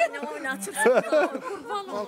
Səni oynatırsan. Qurban ol.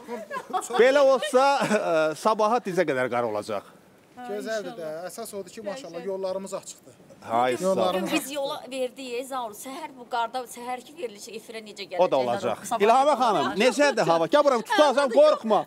Belə olsa ə, sabaha dizə qədər qar olacaq. Gözəldir də. Əsas odur ki, maşallah yollarımız açıqdır. Hay sağ Biz yola verdik Zaur. Səhər bu qarda səhərki verilişi efirə necə gələcək? O da olacaq. İlhamə xanım, necədir hava? Gəl bura tutarsan, qorxma.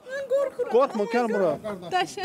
Qorxma, gəl bura.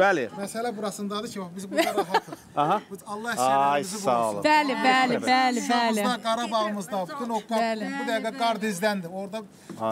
Bəli. Məsələ burasındadır ki, bax, biz burada rahatıq. Aha. Biz Allah sağ qorusun. Bəli, bəli, bəli, bəli. Şuşamızda, Qarabağımızda, bütün o qar, bu dəqiqə qar dizdəndir. Orada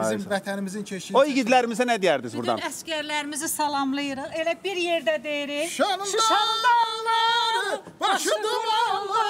bizim vətənimizin keşiyi. O igidlərimizə nə deyərdiniz Bütün buradan? əskərlərimizi salamlayırıq. Elə bir yerdə deyirik. Şanında alları, başı dumanlı,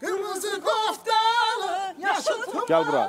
qırmızı koftalı, yaşıl Gəl bura.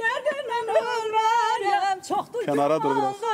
Dərdimdən ölmərəm, çoxdur Kənara dur biraz.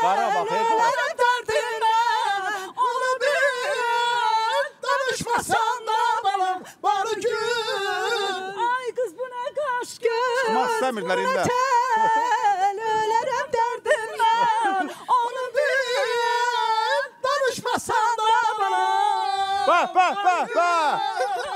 Qarabağ, hey, Qarabağ. Ölüm dərdimdən, onu bil. Danışmasan da balam, barı gün. Ay qız bu nə qaş göz. Çıxmaq istəmirdilər indi. Tel, ölərəm dərdimdən, onu bil. Danışmasan da balam. Bax, bax, bax, bax.